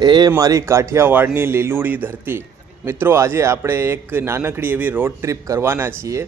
એ મારી કાઠિયાવાડની લીલુડી ધરતી. મિત્રો, આજે આપણે એક નાનકડી એવી રોડ ટ્રીપ કરવાના છીએ,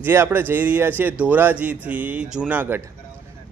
જે આપણે જઈ રહ્યા છીએ ધોરાજીથી જુનાગઢ.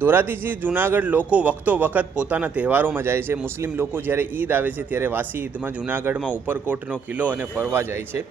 ધોરાજીથી જુનાગઢ લોકો વખતો વખત પોતાના તહેવારોમાં જાય છે. મુસ્લિમ લોકો જ્યારે ઈદ આવે છે, ત્યારે વાસી ઈદમાં જુનાગઢમાં ઉપરકોટનો કિલ્લો અને ફરવા જાય છે.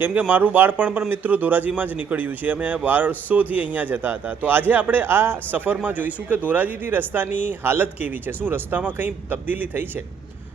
કેમ કે મારું બાળપણ પણ મિત્રો ધોરાજીમાં જ નીકળ્યું છે. અમે બારસોથી અહીંયા જતા હતા. તો આજે આપણે આ સફરમાં જોઈશું કે ધોરાજીથી રસ્તાની હાલત કેવી છે. શું રસ્તામાં કંઈ તબદીલી થઈ છે?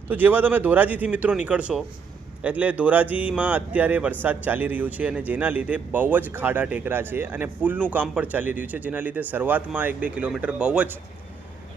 તો જેવા તમે ધોરાજીથી મિત્રો નીકળશો, એટલે ધોરાજીમાં અત્યારે વરસાદ ચાલી રહ્યો છે અને જેના લીધે બહુ જ ખાડા ટેકરા છે અને પુલનું કામ પણ ચાલી રહ્યું છે. જેના લીધે શરૂઆતમાં એક બે કિલોમીટર બહુ જ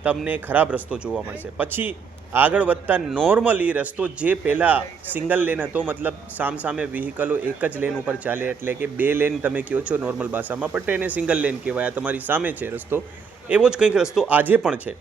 તમને ખરાબ રસ્તો જોવા મળશે. પછી આગળ વધતા નોર્મલી રસ્તો જે પહેલાં સિંગલ લેન હતો, મતલબ સામસામે વ્હીકલો એક જ લેન ઉપર ચાલે, એટલે કે બે લેન તમે કહો છો નોર્મલ ભાષામાં બટ એને સિંગલ લેન કહેવાય. આ તમારી સામે છે રસ્તો. એવો જ કંઈક રસ્તો આજે પણ છે.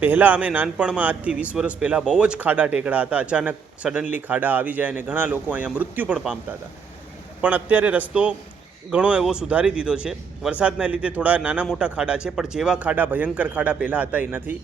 પહેલાં અમે નાનપણમાં આજથી વીસ વર્ષ પહેલાં બહુ જ ખાડા ટેકડા હતા. અચાનક સડનલી ખાડા આવી જાય અને ઘણા લોકો અહીંયા મૃત્યુ પણ પામતા હતા. પણ અત્યારે રસ્તો ઘણો એવો સુધારી દીધો છે. વરસાદના લીધે થોડા નાના મોટા ખાડા છે, પણ જેવા ખાડા ભયંકર ખાડા પહેલાં હતા એ નથી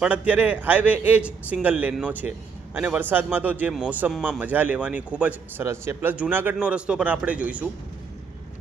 પણ અત્યારે હાઈવે એ જ સિંગલ લેનનો છે. અને વરસાદમાં તો જે મોસમમાં મજા લેવાની ખૂબ જ સરસ છે. પ્લસ જુનાગઢનો રસ્તો પણ આપણે જોઈશું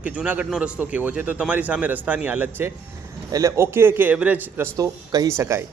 કે જુનાગઢનો રસ્તો કેવો છે. તો તમારી સામે રસ્તાની હાલત છે. એટલે ઓકે કે એવરેજ રસ્તો કહી શકાય.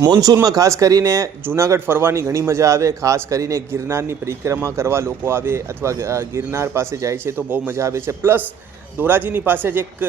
મોન્સૂનમાં ખાસ કરીને જુનાગઢ ફરવાની ઘણી મજા આવે. ખાસ કરીને ગિરનારની પરિક્રમા કરવા લોકો આવે અથવા ગિરનાર પાસે જાય છે તો બહુ મજા આવે છે. પ્લસ ધોરાજીની પાસે જ એક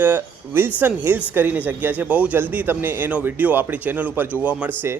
વિલ્સન હિલ્સ કરીને જગ્યા છે. બહુ જલ્દી તમને એનો વીડિયો આપણી ચેનલ ઉપર જોવા મળશે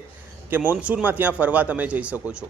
કે મોન્સૂનમાં ત્યાં ફરવા તમે જઈ શકો છો.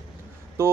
તો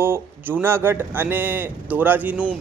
જુનાગઢ અને ધોરાજીનું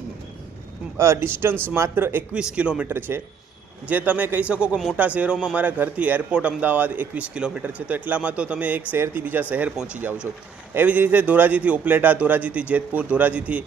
ડિસ્ટન્સ માત્ર એકવીસ કિલોમીટર છે. જે તમે કહી શકો કે મોટા શહેરોમાં મારા ઘરથી એરપોર્ટ અમદાવાદ એકવીસ કિલોમીટર છે. તો એટલામાં તો તમે એક શહેરથી બીજા શહેર પહોંચી જાઓ છો. એવી જ રીતે ધોરાજીથી ઉપલેટા ધોરાજીથી જેતપુર ધોરાજીથી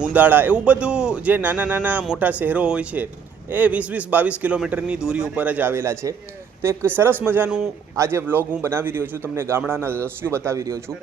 ગુંદાળા એવું બધું જે નાના નાના મોટા શહેરો હોય છે એ વીસ વીસ બાવીસ કિલોમીટરની દૂરી ઉપર જ આવેલા છે. તો એક સરસ મજાનું આજે વ્લોગ હું બનાવી રહ્યો છું, તમને ગામડાના દ્રશ્યો બતાવી રહ્યો છું.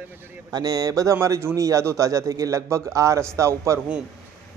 અને બધા મારી જૂની યાદો તાજા થઈ ગઈ. લગભગ આ રસ્તા ઉપર હું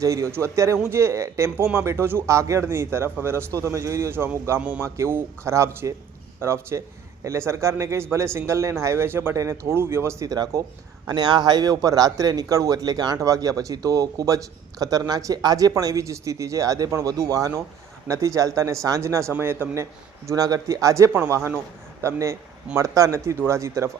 જઈ રહ્યો છું. અત્યારે હું જે ટેમ્પોમાં બેઠો છું, આગળની તરફ. હવે રસ્તો તમે જોઈ રહ્યો છો, અમુક ગામોમાં કેવું ખરાબ છે, રફ છે. એટલે સરકારને કહીશ, ભલે સિંગલ લેન હાઈવે છે, બટ એને થોડું વ્યવસ્થિત રાખો. અને આ હાઈવે ઉપર રાત્રે નીકળવું એટલે કે આઠ વાગ્યા પછી તો ખૂબ જ ખતરનાક છે. આજે પણ એવી જ સ્થિતિ છે. આજે પણ વધુ વાહનો નથી ચાલતા અને સાંજના સમયે તમને જુનાગઢથી આજે પણ વાહનો તમને મળતા નથી ધોરાજી તરફ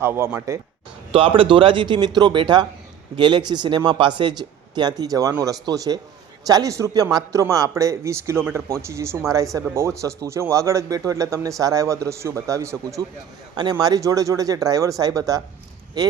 આવવા માટે. તો આપણે ધોરાજીથી મિત્રો બેઠા ગેલેક્સી સિનેમા પાસે જ ત્યાંથી જવાનો રસ્તો છે. ચાલીસ રૂપિયા માત્રમાં આપણે વીસ કિલોમીટર પહોંચી જઈશું. મારા હિસાબે બહુ જ સસ્તું છે. હું આગળ જ બેઠો એટલે તમને સારા એવા દ્રશ્યો બતાવી શકું છું. અને મારી જોડે જોડે જે ડ્રાઈવર સાહેબ હતા, એ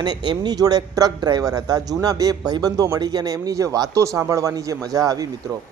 અને એમની જોડે એક ટ્રક ડ્રાઈવર હતા. જૂના બે ભાઈબંધો મળી ગયા અને એમની જે વાતો સાંભળવાની જે મજા આવી મિત્રો.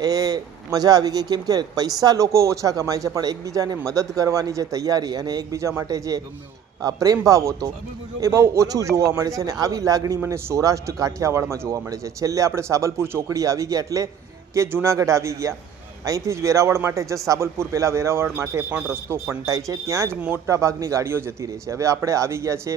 એ મજા આવી ગઈ. કેમ કે પૈસા લોકો ઓછા કમાય છે, પણ એકબીજાને મદદ કરવાની જે તૈયારી અને એકબીજા માટે જે પ્રેમભાવ હતો, એ બહુ ઓછું જોવા મળે છે અને આવી લાગણી મને સૌરાષ્ટ્ર કાઠિયાવાડમાં જોવા મળે છે. છેલ્લે આપણે સાબલપુર ચોકડી આવી ગયા એટલે કે જુનાગઢ આવી ગયા. અહીંથી જ વેરાવળ માટે જ સાબલપુર પહેલાં વેરાવળ માટે પણ રસ્તો ફંટાય છે. ત્યાં જ મોટા ભાગની ગાડીઓ જતી રહી છે. હવે આપણે આવી ગયા છે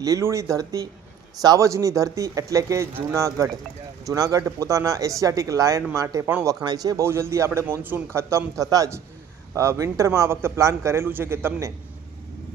લીલુડી ધરતી સાવજની ધરતી એટલે કે જુનાગઢ. જુનાગઢ પોતાના એશિયાટિક લાયન માટે પણ વખણાય છે. બહુ જલ્દી આપણે મોન્સૂન ખતમ થતાં જ વિન્ટરમાં આ વખતે પ્લાન કરેલું છે કે તમને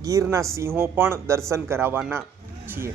ગીરના સિંહો પણ દર્શન કરાવવાના છીએ.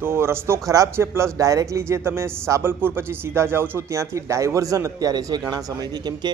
તો રસ્તો ખરાબ છે, પ્લસ ડાયરેક્ટલી જે તમે સાબલપુર પછી સીધા જાઓ છો, ત્યાંથી ડાયવર્ઝન અત્યારે છે ઘણા સમયથી, કેમ કે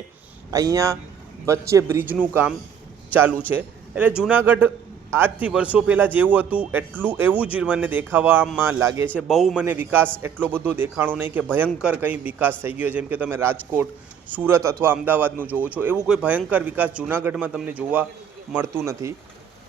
અહીંયા વચ્ચે બ્રિજનું કામ ચાલુ છે. એટલે જુનાગઢ આજથી વર્ષો પહેલાં જેવું હતું, એટલું એવું જ મને દેખાવામાં લાગે છે. બહુ મને વિકાસ એટલો બધો દેખાણો નહીં કે ભયંકર કંઈ વિકાસ થઈ ગયો. જેમ કે તમે રાજકોટ, સુરત અથવા અમદાવાદનું જોવો છો, એવું કોઈ ભયંકર વિકાસ જુનાગઢમાં તમને જોવા મળતું નથી.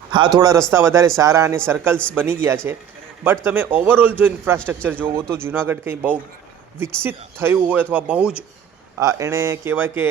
હા, થોડા રસ્તા વધારે સારા અને સર્કલ્સ બની ગયા છે. બટ તમે ઓવરઓલ જો ઇન્ફ્રાસ્ટ્રક્ચર જોવો તો જુનાગઢ કંઈ બહુ વિકસિત થયું હોય અથવા બહુ જ એણે કહેવાય કે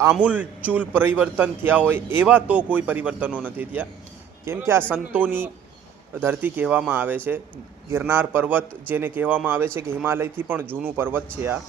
આમૂલચૂલ પરિવર્તન થયા હોય એવા તો કોઈ પરિવર્તનો નથી થયા. કેમ કે આ સંતોની ધરતી કહેવામાં આવે છે. ગિરનાર પર્વત જેને કહેવામાં આવે છે કે હિમાલયથી પણ જૂનું પર્વત છે આ.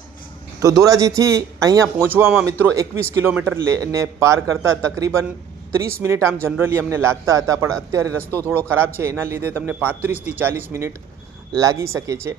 તો ધોરાજીથી અહીંયા પહોંચવામાં મિત્રો એકવીસ કિલોમીટર ને પાર કરતાં તકરીબન ત્રીસ મિનિટ આમ જનરલી અમને લાગતા હતા, પણ અત્યારે રસ્તો થોડો ખરાબ છે, એના લીધે તમને પાંત્રીસથી ચાલીસ મિનિટ લાગી શકે છે.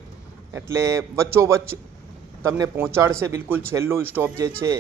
એટલે વચ્ચોવચ્ચ તમને પહોંચાડશે બિલકુલ છેલ્લો સ્ટોપ જે છે,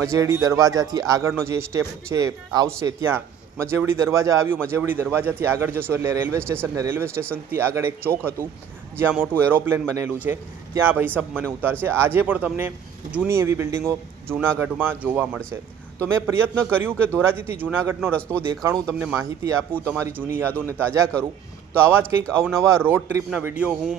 મજેડી દરવાજાથી આગળનો જે સ્ટેપ છે, આવશે ત્યાં. મજેવડી દરવાજા આવ્યું. મજેવડી દરવાજાથી આગળ જશો એટલે રેલવે સ્ટેશન ને રેલવે સ્ટેશનથી આગળ એક ચોક હતું, જ્યાં મોટું એરોપ્લેન બનેલું છે. ત્યાં ભાઈ સાહેબ મને ઉતારશે. આજે પણ તમને જૂની એવી બિલ્ડિંગો જૂનાગઢમાં જોવા મળશે. તો મેં પ્રયત્ન કર્યું કે ધોરાજીથી જૂનાગઢનો રસ્તો દેખાણું તમને માહિતી આપું, તમારી જૂની યાદોને તાજા કરું. તો આવા જ કંઈક અવનવા રોડ ટ્રીપના વીડિયો હું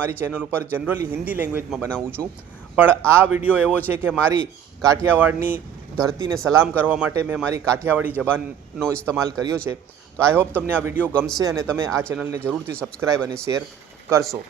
મારી ચેનલ ઉપર જનરલી હિન્દી લેંગ્વેજમાં બનાવું છું. પણ આ વીડિયો એવો છે કે મારી કાઠિયાવાડની ધરતીને સલામ કરવા માટે મેં મારી કાઠિયાવાડી જબાનનો ઇસ્તેમાલ કર્યો છે. તો આઈ હોપ તમને આ વીડિયો ગમશે અને તમે આ ચેનલને જરૂરથી સબસ્ક્રાઈબ અને શેર કરશો.